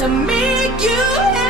to make you happy.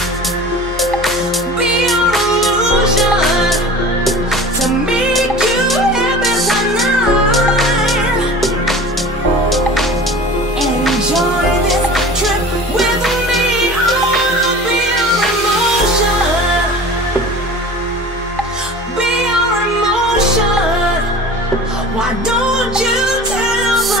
you tell the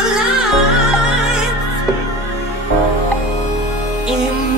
lies?